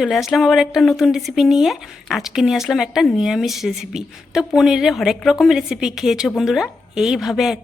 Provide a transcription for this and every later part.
চলে আসলাম আবার একটা নতুন রেসিপি নিয়ে। আজকে নিয়ে আসলাম একটা নিরামিষ রেসিপি তো পনিরের হরেক রকম রেসিপি খেয়েছো বন্ধুরা? এইভাবে এক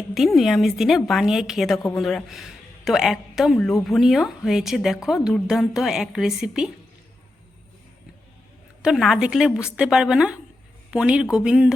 একদিন নিরামিষ দিনে বানিয়ে খেয়ে দেখো বন্ধুরা। তো একদম লোভনীয় হয়েছে দেখো, দুর্দান্ত এক রেসিপি তো না দেখলে বুঝতে পারবে না, পনির গোবিন্দ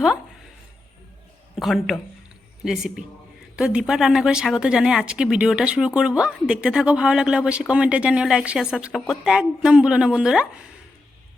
ঘন্ট রেসিপি তো দীপার রান্না করে স্বাগত জানাই আজকে ভিডিওটা শুরু করব। দেখতে থাকো, ভালো লাগলে অবশ্যই কমেন্টে জানিও লাইক শেয়ার সাবস্ক্রাইব করতে একদম ভুলো না বন্ধুরা।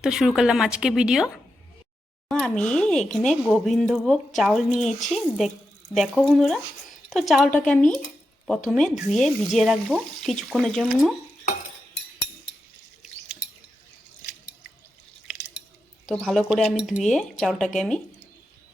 তো শুরু করলাম আজকে ভিডিও। আমি এখানে গোবিন্দভোগ চাউল নিয়েছি। দেখো বন্ধুরা, তো চাউলটাকে আমি প্রথমে ধুয়ে ভিজিয়ে রাখব কিছুক্ষণের জন্য। তো ভালো করে আমি ধুয়ে চাউলটাকে আমি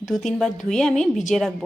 দু তিনবার ধুয়ে আমি ভিজিয়ে রাখব।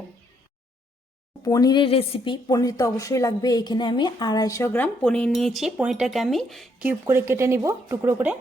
পনিরের রেসিপি পনির তো অবশ্যই লাগবে। এখানে আমি আড়াইশো গ্রাম পনির নিয়েছি। পনিরটাকে আমি কিউব করে কেটে নিব, টুকরো করে।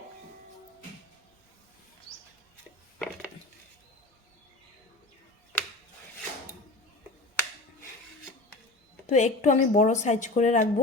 তো একটু আমি বড় সাইজ করে রাখব।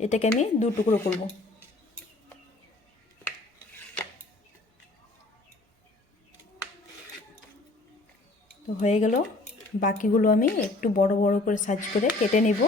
এটাকে আমি দু টুকরো করব। তো হয়ে গেল। বাকিগুলো আমি একটু বড় বড় করে সাইজ করে কেটে নেব।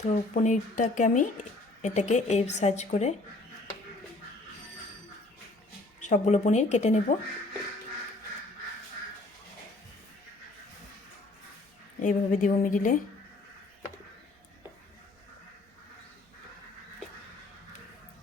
তো পনিরটাকে আমি এটাকে এই সাইজ করে সবগুলো পনির কেটে নেব। এইভাবে দিব মিডিলে।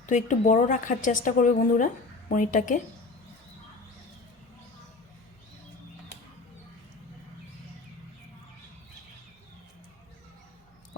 তো একটু বড় রাখার চেষ্টা করবে বন্ধুরা পনিরটাকে।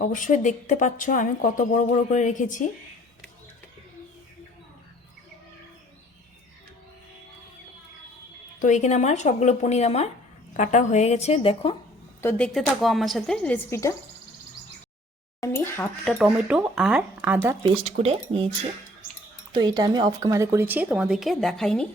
অবশ্যই দেখতে পাচ্ছ আমি কত বড় বড় করে রেখেছি। তো এখানে আমার সবগুলো পনির আমার কাটা হয়ে গেছে, দেখো। তো দেখতে থাকো আমার সাথে রেসিপিটা। আমি হাফটা টমেটো আর আদা পেস্ট করে নিয়েছি। তো এটা আমি অফ ক্যামেরা করেছি, তোমাদেরকে দেখাইনি।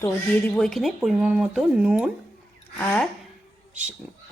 তো দিয়ে দিব এখানে পরিমাণ মতো নুন আর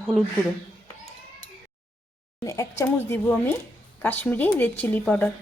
হলুদ গুঁড়ো। এক চামচ দিব আমি কাশ্মীরি রেড চিলি পাউডার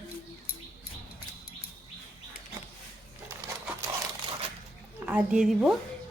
আর দিয়ে দিব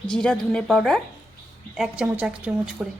জিরা ধনে পাউডার এক চামচ এক চামচ করে।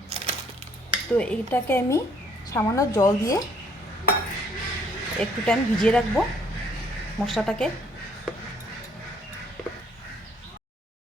তো এটাকে আমি সামান্য জল দিয়ে একটু টাইম ভিজিয়ে রাখব। মশলাটাকে।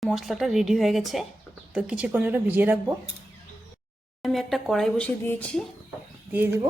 মশলাটা রেডি হয়ে গেছে, তো কিছুক্ষণ জন্য ভিজিয়ে রাখব। আমি একটা কড়াই বসিয়ে দিয়েছি, দিয়ে দিব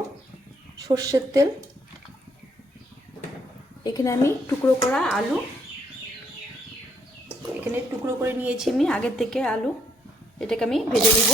সর্ষের তেল। এখানে আমি টুকরো করা আলু। এখানে টুকরো করে নিয়েছি আমি, আগের থেকে আলু। এটাকে আমি ভেজে নিব।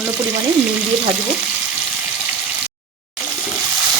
সামান্য পরিমাণে নুন দিয়ে ভাজবো।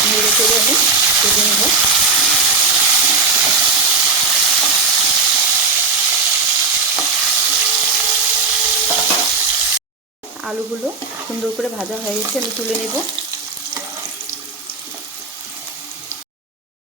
আমি আলুগুলো সুন্দর করে ভাজা হয়ে গেছে, আমি তুলে নেব।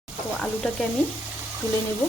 তো আলুটাকে আমি তুলে নেব।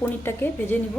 পনিরটাকে ভেজে নিব।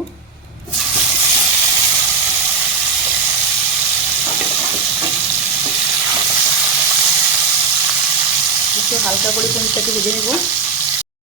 একটু হালকা করে পনিরটাকে ভেজে নেব।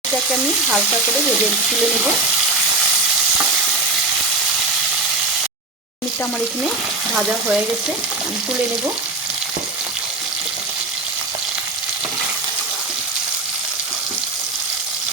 এটাকে আমি হালকা করে ভেজে তুলে নেব। পনিরটা আমার এখানে ভাজা হয়ে গেছে, আমি তুলে নেব।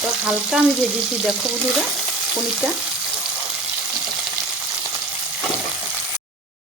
তো হালকা আমি ভেজেছি, দেখো বন্ধুরা। পনিরটা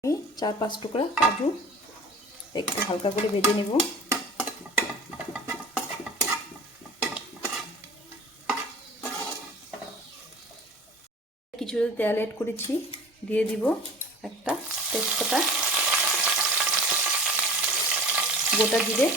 আমি চার পাঁচ টুকরা কাজু একটু হালকা করে ভেজে নেব। কিছুটা তেল অ্যাড করেছি, দিয়ে দিব একটা তেজপাতা। গোটা জিরে।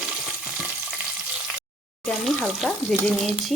আমি হালকা ভেজে নিয়েছি।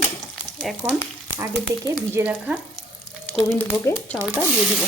এখন আগে থেকে ভিজে রাখা গোবিন্দভোগের চাউলটা দিয়ে দিব।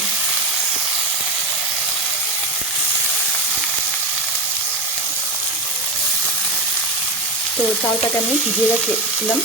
তো চালটাকে আমি ভিজিয়ে রেখেছিলাম।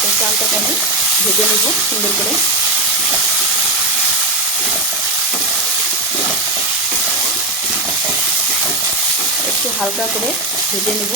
তো চালটাকে আমি ভেজে নেব সুন্দর করে। একটু হালকা করে ভেজে নেব।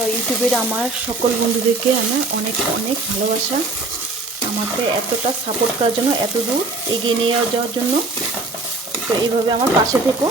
তো ইউটিউবের আমার সকল বন্ধুদেরকে আমি অনেক অনেক ভালোবাসা। আমাকে এতটা সাপোর্ট করার জন্য, এত দূর এগিয়ে নিয়ে যাওয়ার জন্য। তো এইভাবে আমার পাশে থেকো।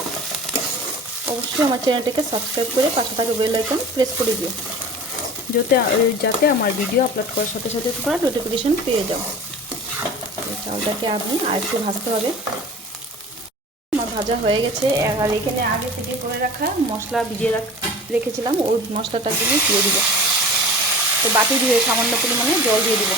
অবশ্যই আমার চ্যানেলটাকে সাবস্ক্রাইব করে পাশে থাকা বেল আইকন প্রেস করে দিও। যাতে যাতে আমার ভিডিও আপলোড করার সাথে সাথে তোমরা নোটিফিকেশান পেয়ে যাও। চালটাকে আমি আর একটু ভাজতে হবে। আমার ভাজা হয়ে গেছে। আর এখানে আগে থেকে করে রাখা মশলা ভিজিয়ে রাখ রেখেছিলাম ওই মশলাটা দিয়ে দিয়ে দিব। তো বাটি দিয়ে সামান্য পরিমাণে জল দিয়ে দিব।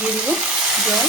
দিয়ে দিব জল।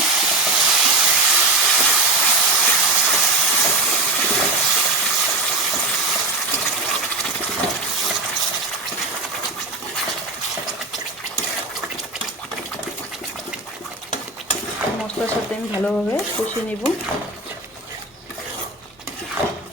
মশলার সাথে আমি ভালোভাবে কষিয়ে নেব।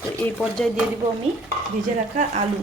তো এই পর্যায়ে দিয়ে দিব আমি ভিজে রাখা আলু।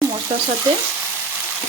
মশলার সাথে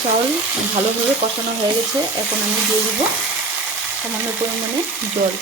চাউল ভালোভাবে কষানো হয়ে গেছে এখন আমি দিয়ে দিব সামান্য পরিমাণে জল।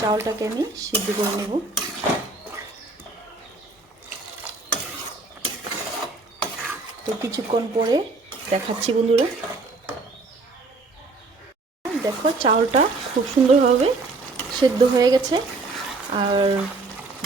চাউলটাকে আমি সিদ্ধ করে নেব। তো কিছুক্ষণ পরে দেখাচ্ছি বন্ধুরা। দেখো চাউলটা খুব সুন্দরভাবে সেদ্ধ হয়ে গেছে আর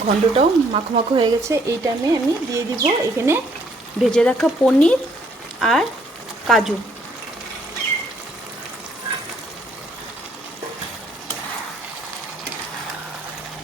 ঘন্টটাও মাখো মাখো হয়ে গেছে। এই টাইমে আমি দিয়ে দিব এখানে ভেজে রাখা পনির আর কাজু।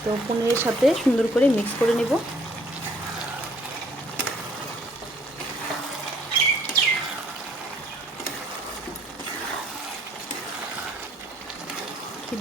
তো পনিরের সাথে সুন্দর করে মিক্স করে নেব।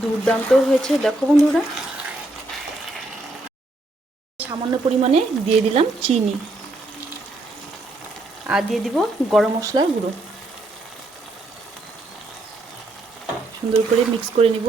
দুর্দান্ত হয়েছে, দেখো বন্ধুরা। সামান্য পরিমাণে দিয়ে দিলাম চিনি। আর দিয়ে দিব গরম মশলার গুঁড়ো। সুন্দর করে মিক্স করে নিব।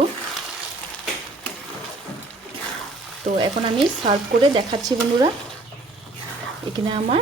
তো এখন আমি সার্ভ করে দেখাচ্ছি বন্ধুরা। এখানে আমার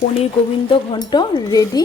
পনির গোবিন্দ ঘন্ট রেডি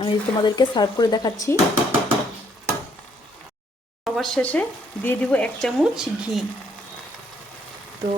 আমি তোমাদেরকে সার্ভ করে দেখাচ্ছি। সবার শেষে দিয়ে দিব এক চামচ ঘি। তো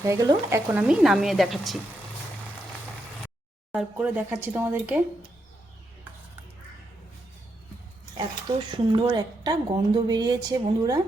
হয়ে গেল, এখন আমি নামিয়ে দেখাচ্ছি। সার্ভ করে দেখাচ্ছি তোমাদেরকে। এত সুন্দর একটা গন্ধ বেরিয়েছে বন্ধুরা।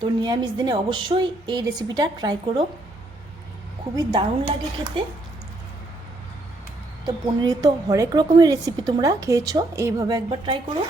তো নিরামিষ দিনে অবশ্যই এই রেসিপিটা ট্রাই করো। খুবই দারুণ লাগে খেতে। তো পনির তো হরেক রকমের রেসিপি তোমরা খেয়েছো, এইভাবে একবার ট্রাই করো।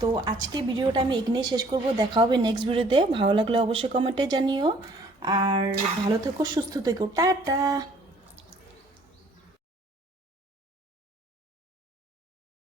তো আজকে ভিডিওটা আমি এখানেই শেষ করব। দেখা হবে নেক্সট ভিডিওতে ভালো লাগলে অবশ্যই কমেন্টে জানিও। আর ভালো থেকো, সুস্থ থেকো। টাটা!